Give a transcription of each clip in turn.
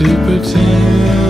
to pretend.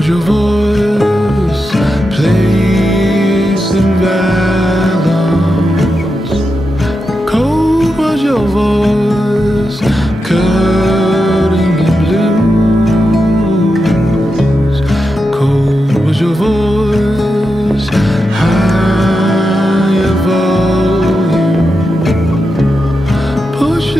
Would your voice place in balance? Cold was your voice, cutting in blues. Cold was your voice.